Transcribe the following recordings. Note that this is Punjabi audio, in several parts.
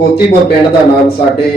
ਕੋਤੀਪੁਰ ਪਿੰਡ ਦਾ ਨਾਮ ਸਾਡੇ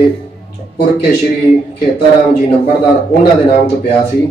ਪੁਰਖੇ ਸ਼੍ਰੀ ਖੇਤਾਰਾਮ ਜੀ ਨੰਬਰਦਾਰ, ਉਹਨਾਂ ਦੇ ਨਾਮ ਤੋਂ ਪਿਆ ਸੀ।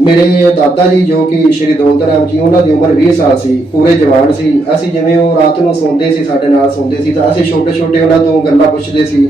ਮੇਰੇ ਦਾਦਾ ਜੀ ਜੋ ਕਿ ਸ਼੍ਰੀ ਦੌਲਤ ਜੀ, ਉਹਨਾਂ ਦੀ ਉਮਰ 20 ਸਾਲ ਸੀ, ਪੂਰੇ ਜਵਾਨ ਸੀ। ਅਸੀਂ ਜਿਵੇਂ ਉਹ ਰਾਤ ਨੂੰ ਸੌਂਦੇ ਸੀ, ਸਾਡੇ ਨਾਲ ਸੌਂਦੇ ਸੀ, ਤਾਂ ਅਸੀਂ ਛੋਟੇ ਛੋਟੇ ਉਹਨਾਂ ਤੋਂ ਗੱਲਾਂ ਪੁੱਛਦੇ ਸੀ।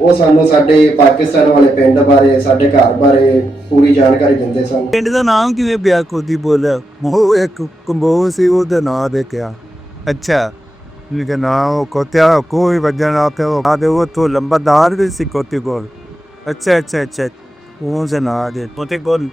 ਉਹ ਸਾਨੂੰ ਸਾਡੇ ਪਾਕਿਸਤਾਨ ਵਾਲੇ ਪਿੰਡ ਬਾਰੇ, ਸਾਡੇ ਘਰ ਬਾਰੇ ਪੂਰੀ ਜਾਣਕਾਰੀ ਦਿੰਦੇ ਸਨ। ਪਿੰਡ ਦਾ ਨਾਮ ਕਿਵੇਂ ਪਿਆ ਖੋਦੀ ਬੋਲਿਆ ਉਹ ਇੱਕ ਕੰਬੋ ਸੀ, ਉਹਦਾ ਨਾਂ ਦੇ ਕਿਆ। ਅੱਛਾ। ਜਿਹਦਾ ਨਾਂ ਉਹ ਕੋਤਿਆ ਕੋਈ ਵੱਜਣ ਆ ਪਿਆ ਉਹ ਆਦੇ ਉਹ ਤੋਂ ਲੰਬਰਦਾਰ ਵੀ ਸੀ ਕੋਤੀ ਕੋਲ। ਅੱਛਾ ਅੱਛਾ ਅੱਛਾ ਉਹ ਦੇ ਦੇ ਮੋਤੇ ਕੋਲ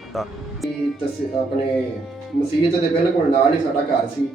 ਕਿ ਆਪਣੇ ਮਸਜਿਦ ਦੇ ਬਿਲਕੁਲ ਨਾਲ ਹੀ ਸਾਡਾ ਘਰ ਸੀ।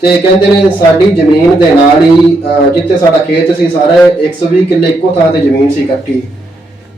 ਤੇ ਕਹਿੰਦੇ ਨੇ ਸਾਡੀ ਜ਼ਮੀਨ ਦੇ ਨਾਲ ਹੀ ਅਹ, ਜਿੱਥੇ ਸਾਡਾ ਖੇਤ ਸੀ ਸਾਰਾ 120 ਕਿੱਲੇ ਇੱਕੋ ਥਾਂ ਤੇ ਜ਼ਮੀਨ ਸੀ ਇਕੱਠੀ।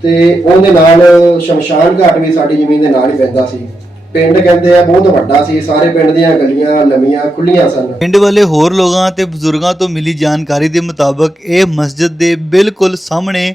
ਤੇ ਉਹਦੇ ਨਾਲ ਸ਼ਮਸ਼ਾਨ ਘਾਟ ਵੀ ਸਾਡੀ ਜ਼ਮੀਨ ਦੇ ਨਾਲ ਹੀ ਪੈਂਦਾ ਸੀ। ਪਿੰਡ ਕਹਿੰਦੇ ਆ, ਬਹੁਤ ਵੱਡਾ ਸੀ, ਸਾਰੇ ਪਿੰਡ ਦੀਆਂ ਗਲੀਆਂ ਲੰਮੀਆਂ ਖੁੱਲੀਆਂ ਸਨ। ਪਿੰਡ ਵਾਲੇ ਹੋਰ ਲੋਕਾਂ ਤੇ ਬਜ਼ੁਰਗਾਂ ਤੋਂ ਮਿਲੀ ਜਾਣਕਾਰੀ ਦੇ ਮੁਤਾਬਕ, ਇਹ ਮਸਜਿਦ ਦੇ ਬਿਲਕੁਲ ਸਾਹਮਣੇ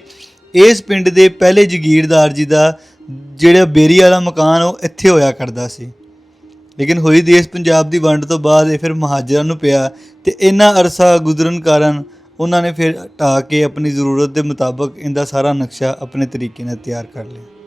ਇਸ ਪਿੰਡ ਦੇ ਪਹਿਲੇ ਜਗੀਰਦਾਰ ਜੀ ਦਾ ਜਿਹੜਾ ਬੇਰੀ ਵਾਲਾ ਮਕਾਨ, ਉਹ ਇੱਥੇ ਹੋਇਆ ਕਰਦਾ ਸੀ। ਲੇਕਿਨ ਹੋਈ ਦੇਸ਼ ਪੰਜਾਬ ਦੀ ਵੰਡ ਤੋਂ ਬਾਅਦ ਇਹ ਫਿਰ ਮਹਾਜਰਾਂ ਨੂੰ ਪਿਆ ਤੇ ਇੰਨਾ ਅਰਸਾ ਗੁਜ਼ਰਨ ਕਾਰਨ ਉਹਨਾਂ ਨੇ ਫਿਰ ਢਾਹ ਕੇ ਆਪਣੀ ਜ਼ਰੂਰਤ ਦੇ ਮੁਤਾਬਕ ਇਹਦਾ ਸਾਰਾ ਨਕਸ਼ਾ ਆਪਣੇ ਤਰੀਕੇ ਨਾਲ ਤਿਆਰ ਕਰ ਲਿਆ।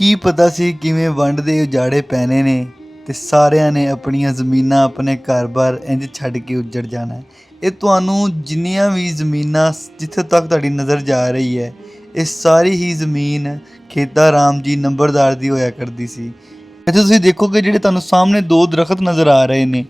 ਕੀ ਪਤਾ ਸੀ ਕਿਵੇਂ ਵੰਡ ਦੇ ਉਜਾੜੇ ਪੈਣੇ ਨੇ ਤੇ ਸਾਰਿਆਂ ਨੇ ਆਪਣੀਆਂ ਜ਼ਮੀਨਾਂ ਆਪਣੇ ਘਰ-ਬਾਰ ਇੰਜ ਛੱਡ ਕੇ ਉੱਜੜ ਜਾਣਾ ਇਹ ਤੁਹਾਨੂੰ ਜਿੰਨੀਆਂ ਵੀ ਜ਼ਮੀਨਾਂ ਜਿੱਥੇ ਤੱਕ ਤੁਹਾਡੀ ਨਜ਼ਰ ਜਾ ਰਹੀ ਹੈ, ਇਹ ਸਾਰੀ ਹੀ ਜ਼ਮੀਨ ਖੇਤਾ ਰਾਮ ਜੀ ਨੰਬਰਦਾਰ ਦੀ ਹੋਇਆ ਕਰਦੀ ਸੀ। ਇੱਥੇ ਤੁਸੀਂ ਦੇਖੋਗੇ ਜਿਹੜੇ ਤੁਹਾਨੂੰ ਸਾਹਮਣੇ ਦੋ ਦਰਖਤ ਨਜ਼ਰ ਆ ਰਹੇ ਨੇ,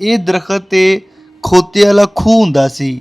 ਇਹ ਦਰਖਤ ਤੇ ਖੋਤੇ ਵਾਲਾ ਖੂਹ ਹੁੰਦਾ ਸੀ।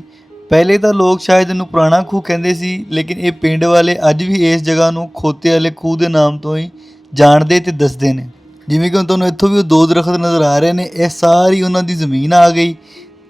ਪਹਿਲੇ ਤਾਂ ਲੋਕ ਸ਼ਾਇਦ ਇਹਨੂੰ ਪੁਰਾਣਾ ਖੂਹ ਕਹਿੰਦੇ ਸੀ, ਲੇਕਿਨ ਇਹ ਪਿੰਡ ਵਾਲੇ ਅੱਜ ਵੀ ਇਸ ਜਗ੍ਹਾ ਨੂੰ ਖੋਤੇ ਵਾਲੇ ਖੂਹ ਦੇ ਨਾਮ ਤੋਂ ਹੀ ਜਾਣਦੇ ਤੇ ਦੱਸਦੇ ਨੇ। ਜਿਵੇਂ ਕਿ ਹੁਣ ਤੁਹਾਨੂੰ ਇੱਥੋਂ ਵੀ ਉਹ ਦੋ ਦਰਖਤ ਨਜ਼ਰ ਆ ਰਹੇ ਨੇ, ਇਹ ਸਾਰੀ ਉਹਨਾਂ ਦੀ ਜ਼ਮੀਨ ਆ ਗਈ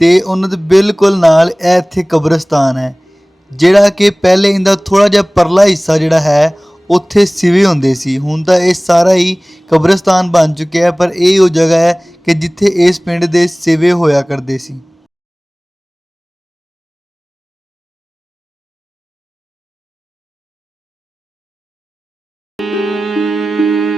ਤੇ ਉਹਨਾਂ ਦੇ ਬਿਲਕੁਲ ਨਾਲ ਇਹ ਇੱਥੇ ਕਬਰਸਤਾਨ ਹੈ, ਜਿਹੜਾ ਕਿ ਪਹਿਲੇ ਇਹਦਾ ਥੋੜਾ ਜਿਹਾ ਪਰਲਾ ਹਿੱਸਾ ਜਿਹੜਾ ਹੈ, ਉੱਥੇ ਸਿਵੇ ਹੁੰਦੇ ਸੀ। ਹੁਣ ਤਾਂ ਇਹ ਸਾਰਾ ਹੀ ਕਬਰਸਤਾਨ ਬਣ ਚੁੱਕਿਆ ਹੈ, ਪਰ ਇਹ ਉਹ ਜਗ੍ਹਾ ਹੈ ਕਿ ਜਿੱਥੇ ਇਸ ਪਿੰਡ ਦੇ ਸਿਵੇ ਹੋਇਆ ਕਰਦੇ ਸੀ।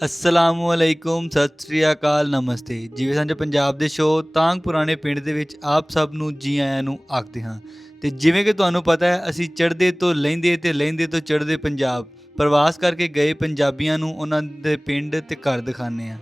ਅਸਲਾਮੁ ਸਤਿ ਸ੍ਰੀ ਅਕਾਲ, ਨਮਸਤੇ। ਜਿਵੇਂ ਸਾਂਝਾ ਪੰਜਾਬ ਦੇ ਸ਼ੋਅ ਤਾਂਗ ਪੁਰਾਣੇ ਪਿੰਡ ਦੇ ਵਿੱਚ ਆਪ ਸਭ ਨੂੰ ਜੀ ਆਇਆਂ ਨੂੰ ਆਖਦੇ ਹਾਂ। ਤੇ ਜਿਵੇਂ ਕਿ ਤੁਹਾਨੂੰ ਪਤਾ ਹੈ, ਅਸੀਂ ਚੜ੍ਹਦੇ ਤੋਂ ਲਹਿੰਦੇ ਤੇ ਲਹਿੰਦੇ ਤੋਂ ਚੜ੍ਹਦੇ ਪੰਜਾਬ। ਪ੍ਰਵਾਸ ਕਰਕੇ ਗਏ ਪੰਜਾਬੀਆਂ ਨੂੰ ਉਹਨਾਂ ਦੇ ਪਿੰਡ ਤੇ ਘਰ ਦਿਖਾਣੇ ਆ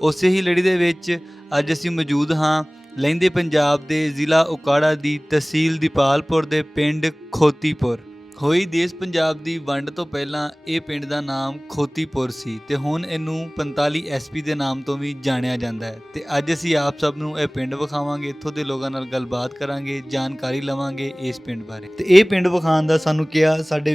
ਉਸੇ ਹੀ ਲੜੀ ਦੇ ਵਿੱਚ ਅੱਜ ਅਸੀਂ ਮੌਜੂਦ ਹਾਂ ਲਹਿੰਦੇ ਪੰਜਾਬ ਦੇ ਜ਼ਿਲ੍ਹਾ ਉਕਾੜਾ ਦੀ ਤਹਿਸੀਲ ਦੀਪਾਲਪੁਰ ਦੇ ਪਿੰਡ ਖੋਤੀਪੁਰ। ਹੋਈ ਦੇਸ਼ ਪੰਜਾਬ ਦੀ ਵੰਡ ਤੋਂ ਪਹਿਲਾਂ ਇਹ ਪਿੰਡ ਦਾ ਨਾਮ ਖੋਤੀਪੁਰ ਸੀ ਤੇ ਹੁਣ ਇਹਨੂੰ 45 ਐਸਪੀ ਦੇ ਨਾਮ ਤੋਂ ਵੀ ਜਾਣਿਆ ਜਾਂਦਾ ਹੈ। ਤੇ ਅੱਜ ਅਸੀਂ ਆਪ ਸਭ ਨੂੰ ਇਹ ਪਿੰਡ ਵਿਖਾਵਾਂਗੇ, ਇੱਥੋਂ ਦੇ ਲੋਕਾਂ ਨਾਲ ਗੱਲਬਾਤ ਕਰਾਂਗੇ, ਜਾਣਕਾਰੀ ਲਵਾਂਗੇ ਇਸ ਪਿੰਡ ਬਾਰੇ। ਤੇ ਇਹ ਪਿੰਡ ਵਿਖਾਉਣ ਦਾ ਸਾਨੂੰ ਕਿਹਾ, ਸਾਡੇ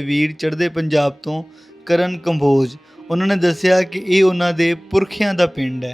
ਵੀਰ ਚੜ੍ਹਦੇ ਪੰਜਾਬ ਤੋਂ ਕਰਨ ਕੰਬੋਜ। ਉਹਨਾਂ ਨੇ ਦੱਸਿਆ ਕਿ ਇਹ ਉਹਨਾਂ ਦੇ ਪੁਰਖਿਆਂ ਦਾ ਪਿੰਡ ਹੈ।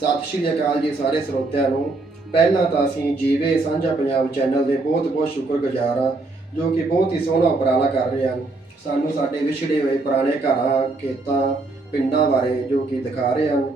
ਸਤਿ ਸ਼੍ਰੀ ਅਕਾਲ ਜੀ ਸਾਰੇ ਸਰੋਤਿਆਂ ਨੂੰ। ਪਹਿਲਾਂ ਤਾਂ ਅਸੀਂ ਜੀਵੇ ਸਾਂਝਾ ਪੰਜਾਬ ਚੈਨਲ ਦੇ ਬਹੁਤ ਬਹੁਤ ਸ਼ੁਕਰਗੁਜ਼ਾਰ ਆ ਜੋ ਕਿ ਬਹੁਤ ਹੀ ਸੋਹਣਾ ਉਪਰਾਲਾ ਕਰ ਰਹੇ ਹਨ। ਸਾਨੂੰ ਸਾਡੇ ਵਿਛੜੇ ਹੋਏ ਪੁਰਾਣੇ ਘਰਾਂ, ਖੇਤਾਂ, ਪਿੰਡਾਂ ਬਾਰੇ ਜੋ ਕਿ ਦਿਖਾ ਰਹੇ ਹਨ।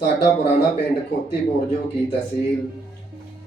ਸਾਡਾ ਪੁਰਾਣਾ ਪਿੰਡ ਖੋਤੀਪੁਰ, ਜੋ ਕਿ ਤਹਿਸੀਲ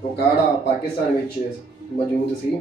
ਉਕਾੜਾ ਪਾਕਿਸਤਾਨ ਵਿੱਚ ਮੌਜੂਦ ਸੀ।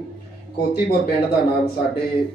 ਖੋਤੀਪੁਰ ਪਿੰਡ ਦਾ ਨਾਮ ਸਾਡੇ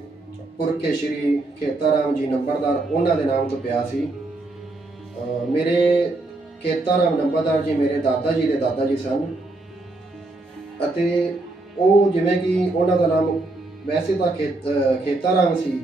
ਪੁਰਖੇ ਸ਼੍ਰੀ ਖੇਤਾਰਾਮ ਜੀ ਨੰਬਰਦਾਰ, ਉਹਨਾਂ ਦੇ ਨਾਮ ਤੋਂ ਪਿਆ ਸੀ। ਮੇਰੇ ਮੇਰੇ ਖੇਤਾਰਾਮ ਨੰਬਰਦਾਰ ਜੀ ਮੇਰੇ ਦਾਦਾ ਜੀ ਦੇ ਦਾਦਾ ਜੀ ਸਨ। ਅਤੇ ਉਹ ਜਿਵੇਂ ਕਿ ਉਹਨਾਂ ਦਾ ਨਾਮ ਵੈਸੇ ਤਾਂ ਖੇਤ ਅਹ ਖੇਤਾਰਾਮ ਸੀ,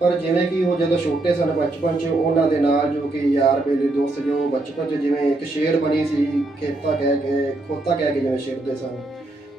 ਪਰ ਜਿਵੇਂ ਕਿ ਉਹ ਜਦੋਂ ਛੋਟੇ ਸਨ ਬਚਪਨ 'ਚ, ਉਹਨਾਂ ਦੇ ਨਾਲ ਜੋ ਕਿ ਯਾਰ ਬੇਲੀ ਦੋਸਤ ਜੋ ਬਚਪਨ 'ਚ ਜਿਵੇਂ ਇੱਕ ਸ਼ੇਰ ਬਣੀ ਸੀ, ਖੇਤਾ ਕਹਿ ਕੇ, ਖੋਤਾ ਕਹਿ ਕੇ ਜਿਵੇਂ ਛੇੜਦੇ ਸਨ।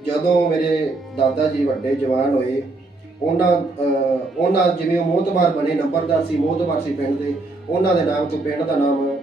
ਜਦੋਂ ਮੇਰੇ ਦਾਦਾ ਜੀ ਵੱਡੇ ਜਵਾਨ ਹੋਏ, ਉਹਨਾਂ ਉਹਨਾਂ ਜਿਵੇਂ ਉਹ ਮੋਹਤਬਾਰ ਬਣੇ, ਨੰਬਰਦਾਰ ਸੀ, ਮੋਹਤਬਾਰ ਸੀ ਪਿੰਡ ਦੇ, ਉਹਨਾਂ ਦੇ ਨਾਮ ਤੋਂ ਪਿੰਡ ਦਾ ਨਾਮ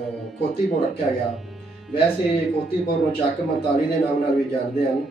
ਅਹ ਖੋਤੀਪੁਰ ਰੱਖਿਆ ਗਿਆ। ਵੈਸੇ ਖੋਤੀਪੁਰ ਨੂੰ ਚੱਕ 45 ਦੇ ਨਾਮ ਨਾਲ ਵੀ ਜਾਣਦੇ ਹਨ।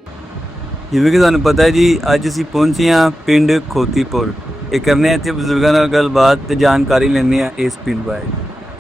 ਜਿਵੇਂ ਕਿ ਤੁਹਾਨੂੰ ਪਤਾ ਹੈ ਜੀ ਅੱਜ ਅਸੀਂ ਪਹੁੰਚੇ ਹਾਂ ਪਿੰਡ ਖੋਤੀਪੁਰ ਇਹ ਕਰਨੇ ਆ ਇੱਥੇ ਬਜ਼ੁਰਗਾਂ ਨਾਲ ਗੱਲਬਾਤ ਤੇ ਜਾਣਕਾਰੀ ਲੈਣੇ ਆ ਇਸ ਪਿੰਡ ਬਾਰੇ।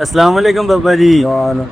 ਅਸਲਾਮ ਵਾਲੇਕਮ ਬਾਬਾ ਜੀ। ਯਾਰ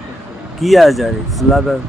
ਕੀ ਹਾਲ ਚਾਲ ਹੈ? ਸਲਾਦਰ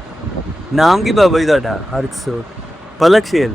ਨਾਮ ਕੀ ਬਾਬਾ ਜੀ ਤੁਹਾਡਾ? ਹਰਕਸੋ ਪਲਕ ਸ਼ੇਰ।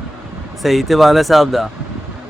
ਸਹੀ ਤੇ ਵਾਲਾ ਸਾਹਿਬ ਦਾ?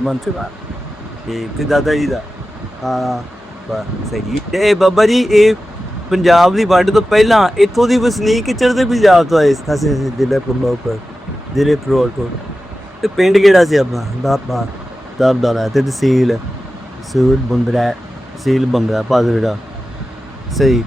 ਮੰਤਵਾ ਤੇ ਤੇ ਦਾਦਾ ਜੀ ਦਾ? ਹਾਂ। ਬਸ ਸਹੀ। ਤੇ ਬਾਬਾ ਜੀ ਇਹ ਪੰਜਾਬ ਦੀ ਵੰਡ ਤੋਂ ਪਹਿਲਾਂ ਇੱਥੋਂ ਦੀ ਵਸਨੀਕ ਚੜ੍ਹਦੇ ਪੰਜਾਬ ਤੋਂ ਆਏ ਸੀ? ਅਸੀਂ ਜ਼ਿਲ੍ਹੇ ਪ੍ਰਮੋਟਰ ਜ਼ਿਲ੍ਹੇ ਫਿਰੋਜ਼ਪੁਰ। ਤੇ ਪਿੰਡ ਕਿਹੜਾ ਸੀ ਆਪਣਾ? ਬਾਬਾ ਦਰਦਾਰਾ ਤੇ ਤਹਿਸੀਲ ਸੂਰ ਬੰਦਰਾ ਤਹਿਸੀਲ ਬੰਦਰਾ ਪਾਜ਼ੜਾ ਸਹੀ।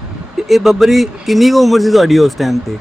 ਇਹ ਬੱਬਰੀ ਕਿੰਨੀ ਕੁ ਉਮਰ ਸੀ ਤੁਹਾਡੀ ਉਸ ਟਾਈਮ ਤੇ?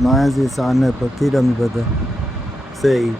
ਮੈਂ ਸੀ ਸਾਨ ਪੱਕੀ ਰੰਗ ਬਦਾ ਸਹੀ।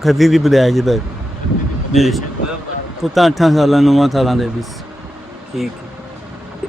ਖਦੀ ਦੀ ਬਦਾਇ ਜੀ ਜੀ। ਪੁੱਤਾਂ 8 ਸਾਲਾਂ 9 ਸਾਲਾਂ ਦੇ ਵਿੱਚ ਠੀਕ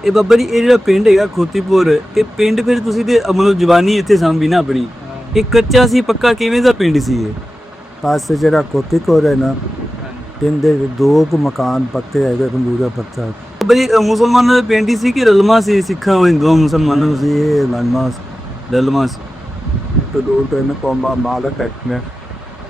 ਇਹ ਬੱਬਾ ਜੀ ਇਹ ਜਿਹੜਾ ਪਿੰਡ ਹੈਗਾ ਖੋਤੀਪੁਰ ਇਹ ਪਿੰਡ ਫਿਰ ਤੁਸੀਂ ਤੇ ਮਤਲਬ ਜਵਾਨੀ ਇੱਥੇ ਸੰਭੀ ਨਾ ਆਪਣੀ। ਇਹ ਕੱਚਾ ਸੀ ਪੱਕਾ ਕਿਵੇਂ ਦਾ ਪਿੰਡ ਸੀ ਇਹ? ਪਾਸ ਜਿਹੜਾ ਕੋਤੀ ਕੋਰ ਹੈ ਨਾ ਤਿੰਨ ਦੇ ਦੋ ਕੁ ਮਕਾਨ ਪੱਕੇ ਹੈਗੇ ਤੰਦੂਰਾ ਪੱਤਾ। ਬੱਬਾ ਜੀ ਅ, ਮੁਸਲਮਾਨਾਂ ਦਾ ਪਿੰਡ ਹੀ ਸੀ ਕਿ ਰਲਮਾ ਸੀ ਸਿੱਖਾਂ ਹਿੰਦੂਆਂ ਮੁਸਲਮਾਨਾਂ ਸੀ ਸੀ? ਮਨਮਾਸ ਰਲਮਾ ਸੀ। ਤੋਂ ਦੋ ਤੋਂ ਕੋਮਾ ਮਾਲਕ ਹੈ ਨੇ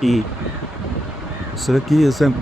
ਠੀਕ ਸਰਕੀ ਇਸਮ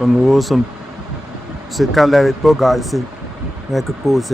ਪਨੋਸਮ ਸਿੱਕਾ ਲੈ ਤੋਂ ਗਾਲ ਸੀ। ਇੱਕ ਕੋਸ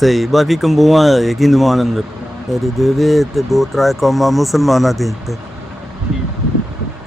ਸਹੀ ਬਾਕੀ ਕੰਬੋਆਂ ਹੈ ਹਿੰਦੂਆਂ ਅੰਦਰ। ਤੇ ਦੇ ਦੇ ਤੇ ਦੋ ਤਰਾਇ ਕੋਮਾ ਮੁਸਲਮਾਨਾਂ ਦੇ ਤੇ।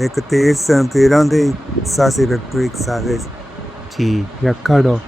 ਇੱਕ ਤੇਰ ਸੰ ਤੇਰਾਂ ਦੇ ਸਾਸੀ ਰੈਕਟ੍ਰਿਕ ਸਾਰੇ ਠੀਕ। ਰੱਖੜੋ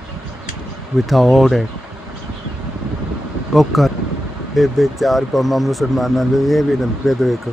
ਵਿਥਆਊਟ ਹੈ ਓਕਰ ਦੇ ਦੇ ਚਾਰ ਕੋਮਾ ਮੁਸਲਮਾਨਾਂ ਦੇ ਇਹ ਵੀ ਨੰਬਰ ਦੇ ਇੱਕ।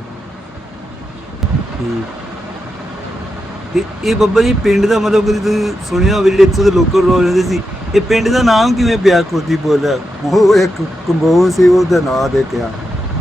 ਤੇ ਇਹ ਬੱਬਾ ਜੀ ਪਿੰਡ ਦਾ ਮਤਲਬ ਕਦੀ ਤੁਸੀਂ ਸੁਣਿਆ ਹੋਵੇ ਜਿਹੜੇ ਇੱਥੋਂ ਦੇ ਲੋਕਲ ਰਹਿੰਦੇ ਸੀ? ਇਹ ਪਿੰਡ ਦਾ ਨਾਮ ਕਿਵੇਂ ਪਿਆ? ਖੋਦੀ ਬੋਲ। ਉਹ ਇੱਕ ਕੰਬੋ ਸੀ ਉਹਦਾ ਨਾਂ ਦੇ ਕਿਆ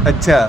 ਅੱਛਾ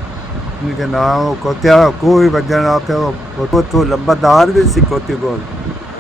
ਉਨਕੇ ਨਾਮ ਕੋਤਿਆ ਕੋਈ ਵਜਨ ਆਪੇ ਉਹ ਤੋਂ ਲੰਬਾਦਾਰ ਵੀ ਸੀ ਕੋਤੀ ਬੋਲ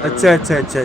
ਅੱਛਾ ਅੱਛਾ ਅੱਛਾ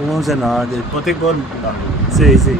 ਉਹ ਸੇ ਨਾਂ ਦੇ। ਖੋਦੀ ਬੋਲ ਸਹੀ ਸਹੀ।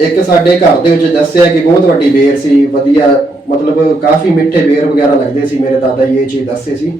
ਇੱਕ ਸਾਡੇ ਘਰ ਦੇ ਵਿੱਚ ਦੱਸਿਆ ਕਿ ਬਹੁਤ ਵੱਡੀ ਬੇਰ ਸੀ ਵਧੀਆ ਮਤਲਬ ਕਾਫੀ ਮਿੱਠੇ ਬੇਰ ਵਗੈਰਾ ਲੱਗਦੇ ਸੀ ਮੇਰੇ ਦਾਦਾ ਜੀ ਇਹ ਚੀਜ਼ ਦੱਸੇ ਸੀ।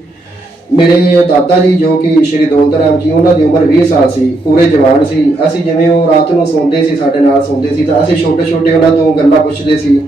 ਮੇਰੇ ਦਾਦਾ ਜੀ ਜੋ ਕਿ ਸ਼੍ਰੀ ਦੌਲਤ ਰਾਮ ਜੀ ਉਹਨਾਂ ਦੀ ਉਮਰ 20 ਸਾਲ ਸੀ ਪੂਰੇ ਜਵਾਨ ਸੀ। ਅਸੀਂ ਜਿਵੇਂ ਉਹ ਰਾਤ ਨੂੰ ਸੌਂਦੇ ਸੀ ਸਾਡੇ ਨਾਲ ਸੌਂਦੇ ਸੀ ਤਾਂ ਅਸੀਂ ਛੋਟੇ ਛੋਟੇ ਉਹਨਾਂ ਤੋਂ ਗੱਲਾਂ ਪੁੱਛਦੇ ਸੀ।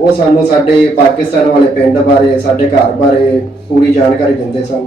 ਉਹ ਸਾਨੂੰ ਸਾਡੇ ਪਾਕਿਸਤਾਨ ਵਾਲੇ ਪਿੰਡ ਬਾਰੇ ਸਾਡੇ ਘਰ ਬਾਰੇ ਪੂਰੀ ਜਾਣਕਾਰੀ ਦਿੰਦੇ ਸਨ।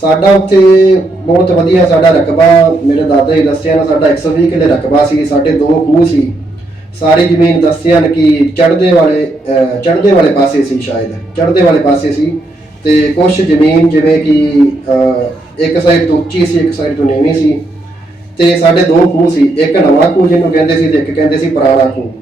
ਸਾਡਾ ਉੱਥੇ ਬਹੁਤ ਵਧੀਆ ਸਾਡਾ ਰਕਬਾ ਮੇਰੇ ਦਾਦਾ ਜੀ ਦੱਸਿਆ ਨਾ ਸਾਡਾ 120 ਕਿੱਲੇ ਰਕਬਾ ਸੀ ਸਾਡੇ ਦੋ ਖੂਹ ਸੀ। ਸਾਰੀ ਜ਼ਮੀਨ ਦੱਸਿਆ ਨਾ ਕਿ ਚੜ੍ਹਦੇ ਵਾਲੇ ਅਹ, ਚੜ੍ਹਦੇ ਵਾਲੇ ਪਾਸੇ ਸੀ ਸ਼ਾਇਦ ਚੜ੍ਹਦੇ ਵਾਲੇ ਪਾਸੇ ਸੀ। ਤੇ ਕੁਝ ਜ਼ਮੀਨ ਜਿਵੇਂ ਕਿ ਇੱਕ ਸਾਈਡ ਤੋਂ ਉੱਚੀ ਸੀ ਇੱਕ ਸਾਈਡ ਤੋਂ ਨੀਵੀਂ ਸੀ। ਤੇ ਸਾਡੇ ਦੋ ਖੂਹ ਸੀ ਇੱਕ ਨਵਾਂ ਖੂਹ ਜਿਹਨੂੰ ਕਹਿੰਦੇ ਸੀ ਤੇ ਇੱਕ ਕਹਿੰਦੇ ਸੀ ਪੁਰਾਣਾ ਖੂਹ।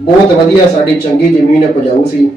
ਬਹੁਤ ਵਧੀਆ ਸਾਡੀ ਚੰਗੀ ਜ਼ਮੀਨ ਉਪਜਾਊ ਸੀ।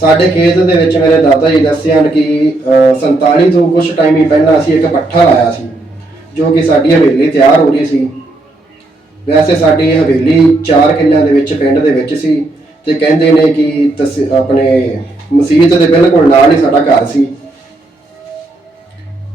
ਸਾਡੇ ਖੇਤ ਦੇ ਵਿੱਚ ਮੇਰੇ ਦਾਦਾ ਜੀ ਦੱਸਿਆ ਹਨ ਕਿ ਅਹ, 47 ਤੋਂ ਕੁਝ ਟਾਈਮ ਹੀ ਪਹਿਲਾਂ ਅਸੀਂ ਇੱਕ ਪੱਠਾ ਲਾਇਆ ਸੀ ਜੋ ਕਿ ਸਾਡੀ ਹਵੇਲੀ ਤਿਆਰ ਹੋ ਰਹੀ ਸੀ। ਵੈਸੇ ਸਾਡੀ ਹਵੇਲੀ 4 ਕਿੱਲਿਆਂ ਦੇ ਵਿੱਚ ਪਿੰਡ ਦੇ ਵਿੱਚ ਸੀ ਤੇ ਕਹਿੰਦੇ ਨੇ ਕਿ ਤਸ- ਆਪਣੇ ਮਸਜਿਦ ਦੇ ਬਿਲਕੁਲ ਨਾਲ ਹੀ ਸਾਡਾ ਘਰ ਸੀ।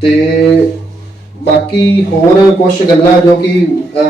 ਤੇ ਬਾਕੀ ਹੋਰ ਕੁਝ ਗੱਲਾਂ ਜੋ ਕਿ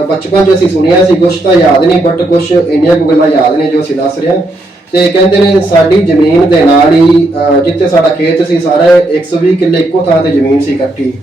ਬਚਪਨ 'ਚ ਅਸੀਂ ਸੁਣਿਆ ਸੀ ਕੁਝ ਤਾਂ ਯਾਦ ਨਹੀਂ ਬਟ ਕੁਝ ਇੰਨੀਆਂ ਕੁ ਗੱਲਾਂ ਯਾਦ ਨੇ ਜੋ ਅਸੀਂ ਦੱਸ ਰਹੇ ਹਾਂ। ਤੇ ਕਹਿੰਦੇ ਨੇ ਸਾਡੀ ਜ਼ਮੀਨ ਦੇ ਨਾਲ ਹੀ ਅਹ, ਜਿੱਥੇ ਸਾਡਾ ਖੇਤ ਸੀ ਸਾਰਾ 120 ਕਿੱਲੇ ਇੱਕੋ ਥਾਂ ਤੇ ਜ਼ਮੀਨ ਸੀ ਇਕੱਠੀ।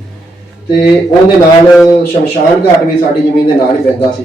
ਤੇ ਉਹਦੇ ਨਾਲ ਸ਼ਮਸ਼ਾਨ ਘਾਟ ਵੀ ਸਾਡੀ ਜ਼ਮੀਨ ਦੇ ਨਾਲ ਹੀ ਪੈਂਦਾ ਸੀ।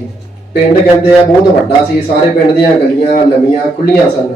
ਪਿੰਡ ਕਹਿੰਦੇ ਆ ਬਹੁਤ ਵੱਡਾ ਸੀ ਸਾਰੇ ਪਿੰਡ ਦੀਆਂ ਗਲੀਆਂ ਲੰਮੀਆਂ ਖੁੱਲੀਆਂ ਸਨ।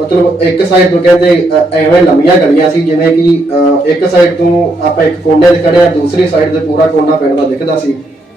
ਮਤਲਬ ਇੱਕ ਸਾਈਡ ਤੋਂ ਕਹਿੰਦੇ ਅ, ਐਵੇਂ ਲੰਮੀਆਂ ਗਲੀਆਂ ਸੀ ਜਿਵੇਂ ਕਿ ਅ, ਇੱਕ ਸਾਈਡ ਤੋਂ ਆਪਾਂ ਇੱਕ ਕੋਨੇ ਤੇ ਖੜੇ ਆ ਦੂਸਰੀ ਸਾਈਡ ਤੇ ਪੂਰਾ ਕੋਨਾ ਪਿੰਡ ਦਾ ਦਿਖਦਾ ਸੀ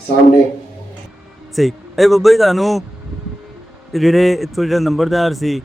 ਸਾਹਮਣੇ। ਸਹੀ। ਇਹ ਬੱਬਾ ਜੀ ਤੁਹਾਨੂੰ ਜਿਹੜੇ ਇੱਥੋਂ ਜਿਹੜਾ ਨੰਬਰਦਾਰ ਸੀ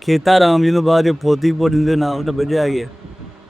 ਖੇਤਾ ਰਾਮ ਜੀ ਨੂੰ ਬਾਅਦ ਇਹ ਪੋਤੀਪੁਰ ਦੇ ਨਾਮ ਤੋਂ ਵੱਜਿਆ ਗਿਆ।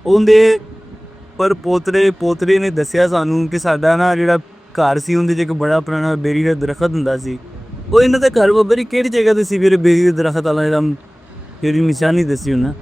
ਉਹਦੇ ਪਰ ਪੋਤਰੇ ਪੋਤਰੇ ਨੇ ਦੱਸਿਆ ਸਾਨੂੰ ਕਿ ਸਾਡਾ ਨਾ ਜਿਹੜਾ ਘਰ ਸੀ ਉਹਦੇ 'ਚ ਇੱਕ ਬੜਾ ਪੁਰਾਣਾ ਬੇਰੀ ਦਾ ਦਰਖਤ ਹੁੰਦਾ ਸੀ। ਉਹ ਇਹਨਾਂ ਦਾ ਘਰ ਬੱਬਾ ਜੀ ਕਿਹੜੀ ਜਗ੍ਹਾ ਤੇ ਸੀ ਵੀਰੇ ਬੇਰੀ ਦੇ ਦਰਖਤ ਵਾਲਾ ਜਿਹੜਾ ਤੇਰੀ ਨਿਸ਼ਾਨੀ ਦੱਸੀ ਉਹਨਾਂ।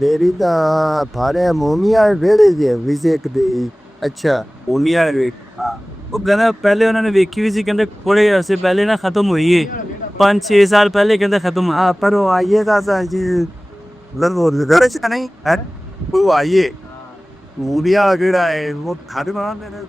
ਦੇਰੀ ਦਾ ਭਾਰੇ ਮੋਮੀਆ ਵੇੜੇ ਦੇ ਵਿਜ਼ੇਕ ਦੇ ਅੱਛਾ। ਉਹਨੀ ਆ ਵੇ ਉਹ ਕਹਿੰਦਾ ਪਹਿਲੇ ਉਹਨਾਂ ਨੇ ਵੇਖੀ ਵੀ ਸੀ ਕਹਿੰਦੇ ਥੋੜੇ ਅਰਸੇ ਪਹਿਲੇ ਨਾ ਖਤਮ ਹੋਈ ਏ। 5-6 ਸਾਲ ਪਹਿਲੇ ਕਹਿੰਦੇ ਖਤਮ। ਆ ਪਰ ਉਹ ਆਈਏ ਦਾ ਸਾ ਜੀ ਲਰਵੋ ਦੇ ਚ ਨਹੀਂ? ਹੈ? ਉਹ ਆਈਏ। ਮੂਰੀਆ ਕਿਹੜਾ ਹੈ ਉਹ ਥਾੜੇ ਮਾਰਦੇ ਨੇ।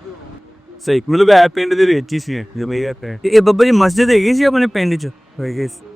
ਸਹੀ। ਮਤਲਬ ਇਹ ਪਿੰਡ ਦੇ ਵਿੱਚ ਹੀ ਸੀ ਜਿਵੇਂ ਇਹ ਪਿੰਡ। ਇਹ ਬੱਬਾ ਜੀ ਮਸਜਿਦ ਹੈਗੀ ਸੀ ਆਪਣੇ ਪਿੰਡ 'ਚ? ਹੋਏਗੇ ਕੱਚੀ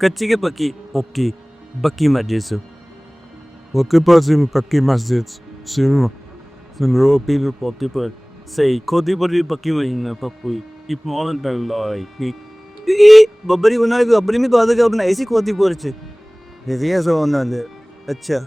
ਕੇ ਪੱਕੀ? ਓਕੇ ਬੱਕੀ ਮਸਜਿਦ ਸੀ। ਉਹ ਕਿ ਪਾਸੇ ਪੱਕੀ ਮਸਜਿਦ ਸਿਮ ਸਮਰੋ ਪੀਰ ਪੋਤੀ ਪਰ। ਸਹੀ ਖੋਦੀ ਪਰ ਵੀ ਪੱਕੀ ਹੋਈ ਨਾ ਪੱਪੂਈ ਇਹ ਮੌਲਨ ਪਰ ਲਾਈ ਇਹ ਬੱਬਰੀ ਉਹਨਾਂ ਨੇ ਆਪਣੀ ਵੀ ਬਾਤ ਕਰ ਬਣਾਈ ਸੀ ਖੋਦੀਪੁਰ 'ਚ। ਇਹ ਸੋ ਉਹਨਾਂ ਦੇ। ਅੱਛਾ।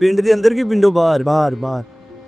ਪਿੰਡ ਦੇ ਅੰਦਰ ਕੀ ਪਿੰਡੋਂ ਬਾਹਰ? ਬਾਹਰ ਬਾਹਰ।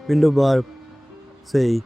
ਪਿੰਡੋਂ ਬਾਹਰ। ਸਹੀ।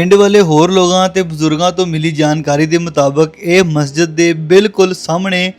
ਪਿੰਡ ਵਾਲੇ ਹੋਰ ਲੋਕਾਂ ਤੇ ਬਜ਼ੁਰਗਾਂ ਤੋਂ ਮਿਲੀ ਜਾਣਕਾਰੀ ਦੇ ਮੁਤਾਬਕ ਇਹ ਮਸਜਿਦ ਦੇ ਬਿਲਕੁਲ ਸਾਹਮਣੇ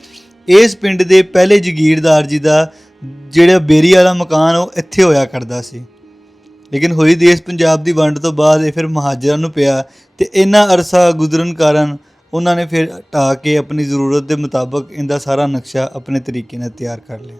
ਇਸ ਪਿੰਡ ਦੇ ਪਹਿਲੇ ਜਗੀਰਦਾਰ ਜੀ ਦਾ ਜਿਹੜਾ ਬੇਰੀ ਵਾਲਾ ਮਕਾਨ ਉਹ ਇੱਥੇ ਹੋਇਆ ਕਰਦਾ ਸੀ। ਲੇਕਿਨ ਹੋਈ ਦੇਸ਼ ਪੰਜਾਬ ਦੀ ਵੰਡ ਤੋਂ ਬਾਅਦ ਇਹ ਫਿਰ ਮਹਾਜਰਾਂ ਨੂੰ ਪਿਆ ਤੇ ਇੰਨਾ ਅਰਸਾ ਗੁਜ਼ਰਨ ਕਾਰਨ ਉਹਨਾਂ ਨੇ ਫਿਰ ਢਾਹ ਕੇ ਆਪਣੀ ਜ਼ਰੂਰਤ ਦੇ ਮੁਤਾਬਕ ਇਹਦਾ ਸਾਰਾ ਨਕਸ਼ਾ ਆਪਣੇ ਤਰੀਕੇ ਨਾਲ ਤਿਆਰ ਕਰ ਲਿਆ।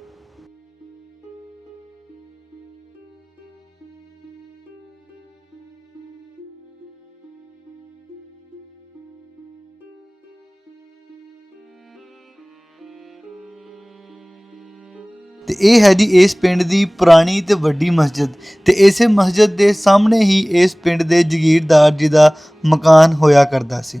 ਤੇ ਇਹ ਹੈ ਜੀ ਇਸ ਪਿੰਡ ਦੀ ਪੁਰਾਣੀ ਤੇ ਵੱਡੀ ਮਸਜਿਦ ਤੇ ਇਸੇ ਮਸਜਿਦ ਦੇ ਸਾਹਮਣੇ ਹੀ ਇਸ ਪਿੰਡ ਦੇ ਜਗੀਰਦਾਰ ਜੀ ਦਾ ਮਕਾਨ ਹੋਇਆ ਕਰਦਾ ਸੀ।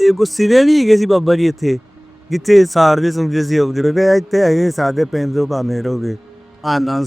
ਇਹ ਕੋ ਸਿਰੇ ਵੀ ਹੈਗੇ ਸੀ ਬਾਬਾ ਜੀ ਇੱਥੇ, ਜਿੱਥੇ ਸਾਰ ਸਾਰਦੇ ਸਮਝੇ ਸੀ ਉਹ ਜਿਹੜੇ। ਇੱਥੇ ਹੈਗੇ ਸਾਡੇ ਪਿੰਡ ਤੋਂ ਭਾਵੇਂ ਰਹੋਗੇ। ਆ ਨਾਂ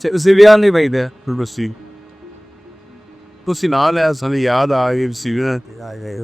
ਸਿਰੇ ਤੇ ਉਸੇ ਵਿਆਹ ਨਹੀਂ ਪੈਦਾ ਬਸੀ। ਤੁਸੀਂ ਨਾਲ ਆ ਸਾਨੂੰ ਯਾਦ ਆ ਗਈ ਸੀ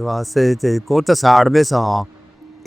ਵਾਸੇ ਤੇ ਕੋਟ ਸਾੜਦੇ ਸਾਂ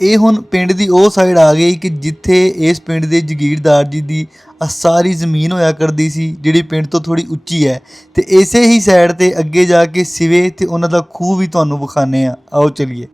ਇਹ ਹੁਣ ਪਿੰਡ ਦੀ ਉਹ ਸਾਈਡ ਆ ਗਈ ਕਿ ਜਿੱਥੇ ਇਸ ਪਿੰਡ ਦੇ ਜਗੀਰਦਾਰ ਜੀ ਦੀ ਸਾਰੀ ਜ਼ਮੀਨ ਹੋਇਆ ਕਰਦੀ ਸੀ ਜਿਹੜੀ ਪਿੰਡ ਤੋਂ ਥੋੜੀ ਉੱਚੀ ਹੈ। ਤੇ ਇਸੇ ਹੀ ਸਾਈਡ ਤੇ ਅੱਗੇ ਜਾ ਕੇ ਸਿਵੇ ਤੇ ਉਹਨਾਂ ਦਾ ਖੂਹ ਵੀ ਤੁਹਾਨੂੰ ਵਿਖਾਣੇ ਆ ਆਓ ਚਲਿਏ।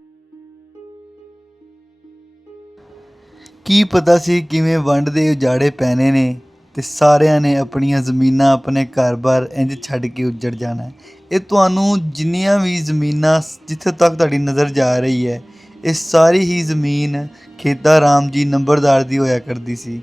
ਕੀ ਪਤਾ ਸੀ ਕਿਵੇਂ ਵੰਡ ਦੇ ਉਜਾੜੇ ਪੈਣੇ ਨੇ। ਅਤੇ ਸਾਰਿਆਂ ਨੇ ਆਪਣੀਆਂ ਜ਼ਮੀਨਾਂ ਆਪਣੇ ਘਰ-ਬਾਰ ਇੰਝ ਛੱਡ ਕੇ ਉੱਜੜ ਜਾਣਾ ਹੈ। ਇਹ ਤੁਹਾਨੂੰ ਜਿੰਨੀਆਂ ਵੀ ਜ਼ਮੀਨਾਂ ਜਿੱਥੇ ਤੱਕ ਤੁਹਾਡੀ ਨਜ਼ਰ ਜਾ ਰਹੀ ਹੈ, ਇਹ ਸਾਰੀ ਹੀ ਜ਼ਮੀਨ ਖੇਤਾ ਰਾਮ ਜੀ ਨੰਬਰਦਾਰ ਦੀ ਹੋਇਆ ਕਰਦੀ ਸੀ।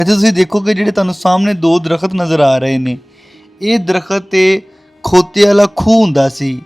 ਇੱਥੇ ਤੁਸੀਂ ਦੇਖੋਗੇ ਜਿਹੜੇ ਤੁਹਾਨੂੰ ਸਾਹਮਣੇ ਦੋ ਦਰਖਤ ਨਜ਼ਰ ਆ ਰਹੇ ਨੇ, ਇਹ ਦਰਖਤ ਤੇ ਖੋਤੇ ਵਾਲਾ ਖੂਹ ਹੁੰਦਾ ਸੀ।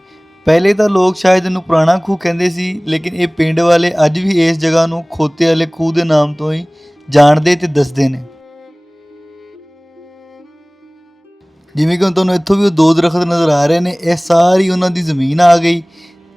ਪਹਿਲੇ ਤਾਂ ਲੋਕ ਸ਼ਾਇਦ ਇਹਨੂੰ ਪੁਰਾਣਾ ਖੂਹ ਕਹਿੰਦੇ ਸੀ, ਲੇਕਿਨ ਇਹ ਪਿੰਡ ਵਾਲੇ ਅੱਜ ਵੀ ਇਸ ਜਗ੍ਹਾ ਨੂੰ ਖੋਤੇ ਵਾਲੇ ਖੂਹ ਦੇ ਨਾਮ ਤੋਂ ਹੀ ਜਾਣਦੇ ਤੇ ਦੱਸਦੇ ਨੇ। ਜਿਵੇਂ ਕਿ ਹੁਣ ਤੁਹਾਨੂੰ ਇੱਥੋਂ ਵੀ ਉਹ ਦੋ ਦਰਖਤ ਨਜ਼ਰ ਆ ਰਹੇ ਨੇ, ਇਹ ਸਾਰੀ ਉਹਨਾਂ ਦੀ ਜ਼ਮੀਨ ਆ ਗਈ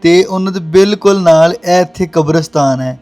ਤੇ ਉਹਨਾਂ ਦੇ ਬਿਲਕੁਲ ਨਾਲ ਇਹ ਇੱਥੇ ਕਬਰਸਤਾਨ ਹੈ,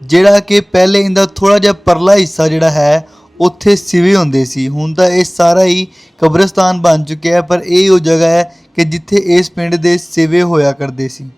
ਜਿਹੜਾ ਕਿ ਪਹਿਲੇ ਇਹਦਾ ਥੋੜਾ ਜਿਹਾ ਪਰਲਾ ਹਿੱਸਾ ਜਿਹੜਾ ਹੈ, ਉੱਥੇ ਸਿਵੇ ਹੁੰਦੇ ਸੀ। ਹੁਣ ਤਾਂ ਇਹ ਸਾਰਾ ਹੀ ਕਬਰਸਤਾਨ ਬਣ ਚੁੱਕਿਆ ਹੈ, ਪਰ ਇਹ ਉਹ ਜਗ੍ਹਾ ਹੈ ਕਿ ਜਿੱਥੇ ਇਸ ਪਿੰਡ ਦੇ ਸਿਵੇ ਹੋਇਆ ਕਰਦੇ ਸੀ।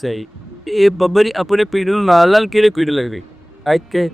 ਸਹੀ। ਇਹ ਬੱਬਾ ਜੀ ਆਪਣੇ ਪਿੰਡ ਨੂੰ ਨਾਲ ਨਾਲ ਕਿਹੜੇ ਪਿੰਡ ਲੱਗਦੇ ਇੱਥੇ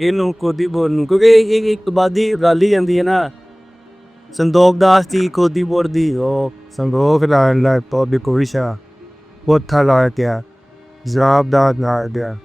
ਇਹਨੂੰ ਕੋਦੀ ਬੋਰ ਨੂੰ ਕਿਉਂਕਿ ਇਹ ਇੱਕ ਬਾਦੀ ਰਾਲੀ ਜਾਂਦੀ ਹੈ ਨਾ। ਸੰਦੋਖ ਦਾਸ ਦੀ ਕੋਦੀ ਬੋਰ ਦੀ। ਉਹ ਸੰਦੋਖ ਦਾ ਲੈ ਤੋਂ ਦੀ ਕੋਸ਼ਾ ਪੋਥਾ ਲਾ ਗਿਆ ਜਵਾਬ ਦਾ ਨਾ ਗਿਆ।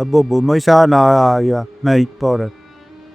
ਅਬੋ ਬੁਮਸ਼ਾ ਨਾ ਆਇਆ ਨਹੀਂ ਪਰ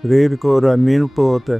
ਰੇਰ ਕੋ ਰਮੀਨ ਪੋਤ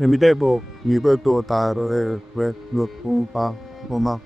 ਮਿਟੇ ਬੋ ਨਿਬੇ ਤੋ ਤਾਰੋ ਵੇ ਲੋ ਪਾ ਪਮਾ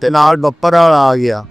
ਤੇ ਨਾਲ ਬੱਪਰ ਵਾਲਾ ਆ ਗਿਆ।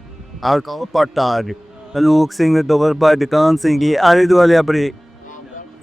ਆ ਕੋ ਪਟਾ ਆ ਗਿਆ ਅਨੂਕ ਸਿੰਘ ਦੋਵਰ ਭਾਈ ਦੁਕਾਨ ਸਿੰਘ ਇਹ ਆਲੇ ਦੁਆਲੇ ਆਪਣੇ।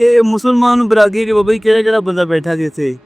ਇਹ ਮੁਸਲਮਾਨ ਬਰਾਗੀ ਦੇ ਬਾਬਾ ਜੀ ਕਿਹੜਾ ਕਿਹੜਾ ਬੰਦਾ ਬੈਠਾ ਸੀ ਇੱਥੇ?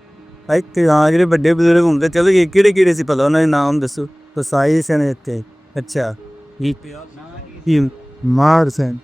ਭਾਈ ਕਿ ਹਾਂ ਜਿਹੜੇ ਵੱਡੇ ਬਜ਼ੁਰਗ ਹੁੰਦੇ ਚਲੋ ਇਹ ਕਿਹੜੇ ਕਿਹੜੇ ਸੀ ਭਲਾ ਉਹਨਾਂ ਦੇ ਨਾਮ ਦੱਸੋ। ਤਸਾਈ ਸਨ ਇੱਥੇ। ਅੱਛਾ। ਇਹ ਮਾਰ ਸੈਨ।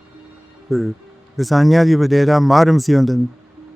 ਕਿਸਾਨੀਆਂ ਦੀ ਬਦੇਰਾ ਮਾਰਮ ਸੀ ਹੁੰਦੇ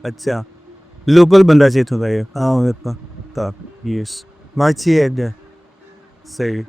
ਅੱਛਾ। ਲੋਕਲ ਬੰਦਾ ਸੀ ਇੱਥੋਂ ਦਾ ਇਹ। ਹਾਂ ਆਪਾਂ ਤਾਂ ਯੈਸ ਮਾਚੀ ਐਡ ਸਹੀ।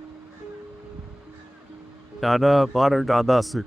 ਜ਼ਿਆਦਾ ਬਾਹਰ ਜ਼ਿਆਦਾ ਸੀ।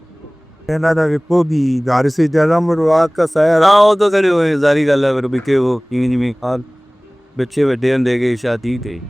ਇਹਨਾਂ ਦਾ ਰਿਪੋ ਵੀ ਘਰ ਸੇ ਜਲਾ ਮਰਵਾ ਕਾ ਸਾਇਆ ਹਾਂ ਉਹ ਤਾਂ ਕਰੇ ਹੋਏ ਜ਼ਾਰੀ ਗੱਲ ਹੈ ਫਿਰ ਵੀ ਕਿ ਉਹ ਕਿਵੇਂ ਜਿਵੇਂ ਆ ਬੱਚੇ ਵੱਡੇ ਹੁੰਦੇ ਗਏ ਸ਼ਾਦੀ ਤੇ।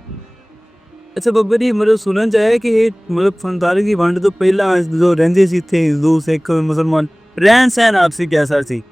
ਅੱਛਾ ਬੱਬਰ ਜੀ ਮਤਲਬ ਸੁਣਨ ਚ ਆਇਆ ਕਿ ਇਹ ਮਤਲਬ ਫੰਤਾਲੀ ਦੀ ਵੰਡ ਤੋਂ ਪਹਿਲਾਂ ਜਦੋਂ ਰਹਿੰਦੇ ਸੀ ਇੱਥੇ ਹਿੰਦੂ ਸਿੱਖ ਮੁਸਲਮਾਨ ਰਹਿਣ ਸਹਿਣ ਆਪਸੀ ਕੈਸਾ ਸੀ?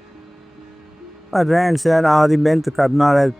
ਆ ਰਹਿਣ ਸਹਿਣ ਆਦੀ ਮਿਹਨਤ ਕਰਨ ਵਾਲੇ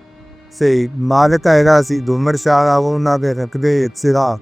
ਸੇ ਮਾਲਕ ਹੈਗਾ ਸੀ ਦੁਮਰ ਸ਼ਾਹ ਉਹਨਾਂ ਦੇ ਰੱਖਦੇ ਸਿਰਾ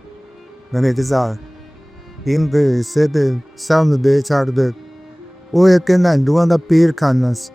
ਨਨੇ ਤੇ ਸਾ ਇਨ ਦੇ ਸੇ ਦੇ ਸਾਹਮਣੇ ਦੇ ਛੱਡ ਦੇ ਉਹ ਇੱਕ ਨਾ ਹਿੰਦੂਆਂ ਦਾ ਪੀਰ ਖਾਨਾ ਸੀ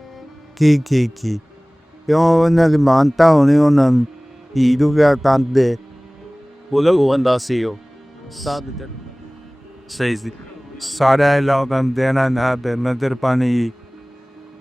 ਕੀ ਕੀ ਕੀ ਕਿਉਂ ਉਹਨਾਂ ਦੀ ਮਾਨਤਾ ਹੋਣੀ ਉਹਨਾਂ ਨੂੰ ਹੀਦੂ ਵਿਆਹ ਕਰਦੇ ਉਹ ਲੋਕ ਹੁੰਦਾ ਸੀ ਉਹ ਸਾਧ ਸਹੀ ਸੀ ਸਾਰਾ ਲੋਕਾਂ ਦੇ ਨਾ ਨਾ ਦੇ ਨਦਰ ਪਾਣੀ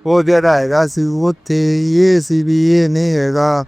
ਉਹ ਜਿਹੜਾ ਹੈਗਾ ਸੀ ਉੱਥੇ ਇਹ ਸੀ ਵੀ ਇਹ ਨਹੀਂ ਹੈਗਾ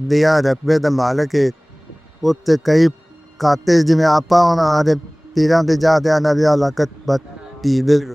ਦਿਆ ਰਕਬੇ ਦਾ ਮਾਲਕ ਹੈ ਉੱਥੇ ਕਈ ਕਾਤੇ ਜਿਵੇਂ ਆਪਾਂ ਹੁਣ ਆਦੇ ਪੀਰਾਂ ਦੇ ਜਾਦੇ ਆਨਾ ਦੀ ਹਲਾਕਤ ਬੱਤੀ ਦੇ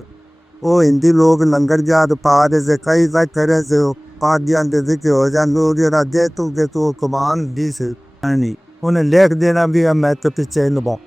ਉਹ ਹਿੰਦੀ ਲੋਕ ਲੰਗਰ ਜਾਦ ਪਾ ਦੇ ਸੇ ਕਈ ਵਾਰ ਕਰੇ ਸੇ ਪਾ ਦਿਆਂ ਦੇ ਜ਼ਿਕਰ ਹੋ ਜਾਂ ਲੋਕ ਜਿਹੜਾ ਦੇ ਤੂੰ ਕੇ ਤੂੰ ਕਮਾਨ ਦੀ ਸੇ। ਨਹੀਂ ਉਹਨੇ ਲਿਖ ਦੇਣਾ ਵੀ ਆ ਮੈਂ ਤੇ ਪਿੱਛੇ ਨੂੰ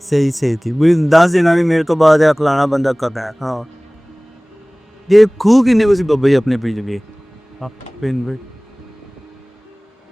ਸਹੀ ਸਹੀ ਸੀ। ਵੀ ਦੱਸ ਦੇਣਾ ਵੀ ਮੇਰੇ ਤੋਂ ਬਾਅਦ ਇਹ ਫਲਾਣਾ ਬੰਦਾ ਕਰਦਾ ਹੈ? ਹਾਂ। ਇਹ ਖੂਹ ਕਿੰਨੇ ਕੁ ਸੀ ਬੱਬਾ ਆਪਣੇ ਪਿੰਡ ਦੇ ਪਿੰਡ ਵਿੱਚ।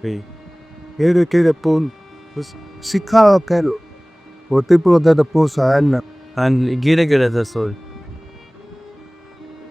ਵੀ ਇਹ ਕਿਹੜੇ ਪੁੰਨ ਸਿੱਖਾ ਕਰੋ ਖੋਤੀਪੁਰ ਦਾ ਤਾਂ ਪੋਸਾਨ ਹਾਂ ਕਿਹੜੇ ਕਿਹੜੇ ਦੱਸੋ?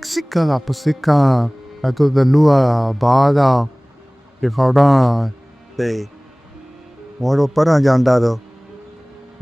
ਸਿੱਕਾ ਦਾ ਪਸਿੱਕਾ ਅਤੋ ਦਾ ਨੂਆ ਬਾਦਾ ਫੌੜਾ ਤੇ ਮੋਰੋ ਪਰਾਂ ਜਾਂਦਾ ਦੋ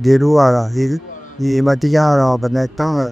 ਗੇਰੂ ਆਲਾ ਹੀ ਇਹ ਮਤਿਆ ਰਾ ਬਨੇ ਤਾਂ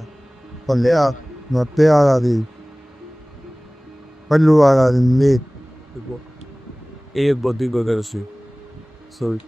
ਪੱਲਿਆ ਮੱਤੇ ਆਲਾ ਦੀ ਪੱਲੂ ਆਲਾ ਦੀ ਮੇ ਇਹ ਬੋਦੀ ਗਦਰ ਸੀ ਸੋ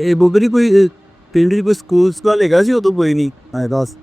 ਇਹ ਬੁਗਰੀ ਕੋਈ ਪਿੰਡ ਦੀ ਕੋਈ ਸਕੂਲ ਸਕੂਲ ਹੈਗਾ ਸੀ ਉਦੋਂ ਕੋਈ ਨਹੀਂ? ਹਾਂ ਦੱਸ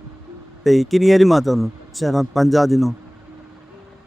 ਤੇ ਕਿੰਨੀ ਵਾਰੀ ਮਾਤਾ ਨੂੰ? ਚਾਰਾਂ ਪੰਜਾਂ ਦਿਨੋਂ।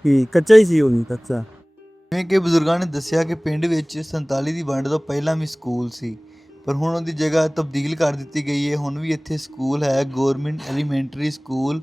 ਕੀ ਕੱਚਾ ਹੀ ਸੀ ਉਹ ਨਹੀਂ ਕੱਚਾ। ਜਿਵੇਂ ਕਿ ਬਜ਼ੁਰਗਾਂ ਨੇ ਦੱਸਿਆ ਕਿ ਪਿੰਡ ਵਿੱਚ 47 ਦੀ ਵੰਡ ਤੋਂ ਪਹਿਲਾਂ ਵੀ ਸਕੂਲ ਸੀ। ਪਰ ਹੁਣ ਉਹਦੀ ਜਗ੍ਹਾ ਤਬਦੀਲ ਕਰ ਦਿੱਤੀ ਗਈ ਹੈ। ਹੁਣ ਵੀ ਇੱਥੇ ਸਕੂਲ ਹੈ। ਗਵਰਨਮੈਂਟ ਐਲੀਮੈਂਟਰੀ ਸਕੂਲ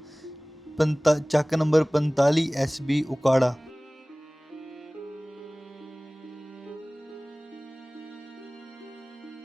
ਪੰਤਾ ਚੱਕ ਨੰਬਰ 45 ਐਸਬੀ ਉਕਾੜਾ।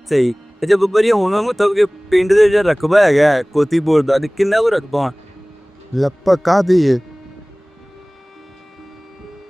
ਸਹੀ। ਤੇ ਜੇ ਬੁਗਰੀ ਹੋਣਾ ਮਤਲਬ ਕਿ ਪਿੰਡ ਦੇ ਜਿਹੜਾ ਰਕਬਾ ਹੈਗਾ ਹੈ, ਕੋਤੀਪੁਰ ਦਾ ਤੇ ਕਿੰਨਾ ਕੁ ਰਕਬਾ ਲੱਪਾ ਕਾਦੀ ਹੈ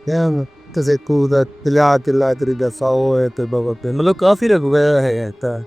ਯਾਰ ਤਸੇ ਕੂ ਦਾ ਤਿਲਾ ਤਿਲਾ ਤਰੀ ਦਾ ਸਾਓ ਹੈ ਤੇ ਬਾਬਾ ਤੇ ਮਤਲਬ ਕਾਫੀ ਰਕਬਾ ਹੈਗਾ ਤਾਂ।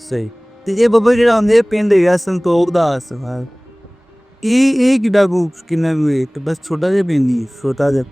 ਸਹੀ। ਤੇ ਇਹ ਬੱਬਾ ਜਿਹੜਾ ਹੁੰਦੇ ਪਿੰਡ ਹੈਗਾ ਸੰਤੋਖ ਦਾਸ ਹਾਂ ਇਹ ਇਹ ਕਿਡਾ ਕੋ ਕਿੰਨਾ ਵੀ ਬਸ ਛੋਟਾ ਜਿਹਾ ਪਿੰਡ ਹੀ ਛੋਟਾ ਜਿਹਾ।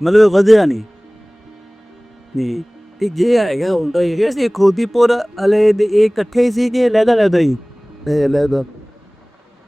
ਮਤਲਬ ਵਧਿਆ ਨਹੀਂ। ਨਹੀਂ। ਤੇ ਜੇ ਹੈਗਾ ਹੁੰਦਾ ਇਹ। ਸੀ ਖੋਦੀਪੁਰ ਵਾਲੇ ਦੇ ਇਹ ਇਕੱਠੇ ਸੀ ਕਿ ਲੈਦਾ ਲੈਦਾ ਹੀ? ਇਹ ਲੈਦਾ।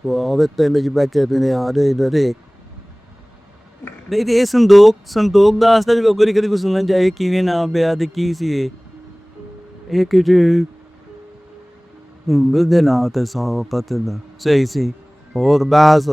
ਉਹ ਆਵੇ ਤੇ ਮੇਜ ਬੈਠੇ ਤੇ ਨੇ ਆ ਦੇ ਇਧਰੇ ਨਹੀਂ ਤੇ ਇਹ ਸੰਦੋਖ ਸੰਤੋਖ ਦਾਸ ਦਾ ਵੀ ਕਦੀ ਕਦੀ ਕੁਝ ਸੁਣਨ ਜਾਏ ਕਿਵੇਂ ਨਾਮ ਪਿਆ ਤੇ ਕੀ ਸੀ ਇਹ? ਇਹ ਕਿਤੇ ਬੁੱਧੇ ਨਾ ਤੇ ਸੋ ਪਤੇ ਦਾ। ਸਹੀ ਸੀ। ਹੋਰ ਬਾਸ।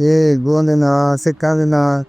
ਇਹ ਗੋਨੇ ਨਾ ਸਿੱਕਾ ਦੇ ਨਾ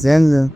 ਜ਼ੈਨ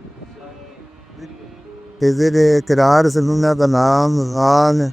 ਇਹਦੇ ਇਕਰਾਰ ਸੁਣਨਾ ਦਾ ਨਾਮ ਆਨ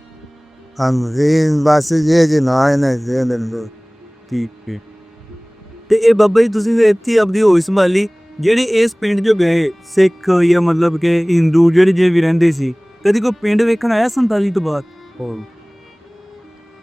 ਹਮ ਜ਼ੀਨ ਬਸ ਇਹ ਜੇ ਨਾ ਇਹਨੇ ਦੇ ਠੀਕ ਹੈ। ਤੇ ਇਹ ਬਾਬਾ ਜੀ ਤੁਸੀਂ ਇੱਥੇ ਆਪਦੀ ਹੋਈ ਸੰਭਾਲੀ ਜਿਹੜੇ ਇਸ ਪਿੰਡ 'ਚੋਂ ਗਏ ਸਿੱਖ ਜਾਂ ਮਤਲਬ ਕਿ ਹਿੰਦੂ ਜਿਹੜੇ ਜੇ ਵੀ ਰਹਿੰਦੇ ਸੀ ਕਦੀ ਕੋਈ ਪਿੰਡ ਵੇਖਣ ਆਇਆ 47 ਤੋਂ ਬਾਅਦ? ਹੋਰ।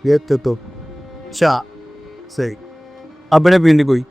ਇਹ ਤੇ ਤੋ। ਅੱਛਾ। ਸਹੀ। ਆਪਣੇ ਪਿੰਡ ਕੋਈ?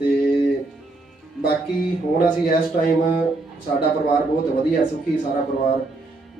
ਤੇ ਬਾਕੀ ਹੁਣ ਅਸੀਂ ਇਸ ਟਾਈਮ ਸਾਡਾ ਪਰਿਵਾਰ ਬਹੁਤ ਵਧੀਆ, ਸੁਖੀ ਸਾਰਾ ਪਰਿਵਾਰ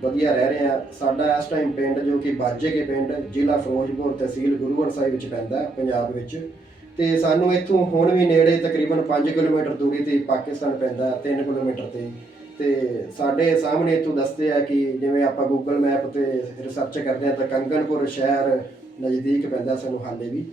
ਵਧੀਆ ਰਹਿ ਰਿਹਾ। ਸਾਡਾ ਇਸ ਟਾਈਮ ਪਿੰਡ ਜੋ ਕਿ ਬਾਜੇ ਕੇ ਪਿੰਡ, ਜ਼ਿਲ੍ਹਾ ਫਿਰੋਜ਼ਪੁਰ ਤਹਿਸੀਲ ਗੁਰੂਗੜ੍ਹ ਸਾਹਿਬ ਵਿੱਚ ਪੈਂਦਾ ਪੰਜਾਬ ਵਿੱਚ। ਤੇ ਸਾਨੂੰ ਇੱਥੋਂ ਹੁਣ ਵੀ ਨੇੜੇ ਤਕਰੀਬਨ 5 ਕਿਲੋਮੀਟਰ ਦੂਰੀ ਤੇ ਪਾਕਿਸਤਾਨ ਪੈਂਦਾ 3 ਕਿਲੋਮੀਟਰ ਤੇ। ਤੇ ਸਾਡੇ ਸਾਹਮਣੇ ਇੱਥੋਂ ਦੱਸਦੇ ਆ ਕਿ ਜਿਵੇਂ ਆਪਾਂ ਗੂਗਲ ਮੈਪ ਤੇ ਰਿਸਰਚ ਕਰਦੇ ਆ ਤਾਂ ਕੰਗਨਪੁਰ ਸ਼ਹਿਰ ਨਜ਼ਦੀਕ ਪੈਂਦਾ ਸਾਨੂੰ ਹਾਲੇ ਵੀ।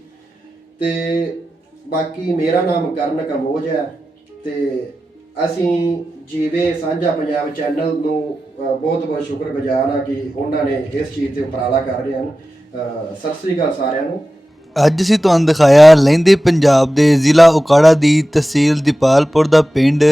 ਤੇ ਬਾਕੀ ਮੇਰਾ ਨਾਮ ਕਰਨ ਕੰਬੋਜ ਹੈ। ਤੇ ਅਸੀਂ ਜੀਵੇ ਸਾਂਝਾ ਪੰਜਾਬ ਚੈਨਲ ਨੂੰ ਬਹੁਤ ਬਹੁਤ ਸ਼ੁਕਰਗੁਜ਼ਾਰ ਹਾਂ ਕਿ ਉਹਨਾਂ ਨੇ ਇਸ ਚੀਜ਼ ਤੇ ਉਪਰਾਲਾ ਕਰ ਰਹੇ ਹਨ। ਸਤਿ ਸ੍ਰੀ ਅਕਾਲ ਸਾਰਿਆਂ ਨੂੰ। ਅੱਜ ਅਸੀਂ ਤੁਹਾਨੂੰ ਦਿਖਾਇਆ ਲਹਿੰਦੇ ਪੰਜਾਬ ਦੇ ਜ਼ਿਲ੍ਹਾ ਉਕਾੜਾ ਦੀ ਤਹਿਸੀਲ ਦੀਪਾਲਪੁਰ ਦਾ ਪਿੰਡ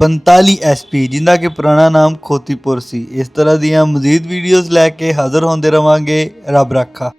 45 ਐਸਪੀ ਜਿੰਦਾ ਕਿ ਪੁਰਾਣਾ ਨਾਮ ਖੋਤੀਪੁਰ ਸੀ। ਇਸ ਤਰ੍ਹਾਂ ਦੀਆਂ ਮਜ਼ੀਦ ਵੀਡੀਓਜ਼ ਲੈ ਕੇ ਹਾਜ਼ਰ ਹੁੰਦੇ ਰਵਾਂਗੇ, ਰੱਬ ਰਾਖਾ।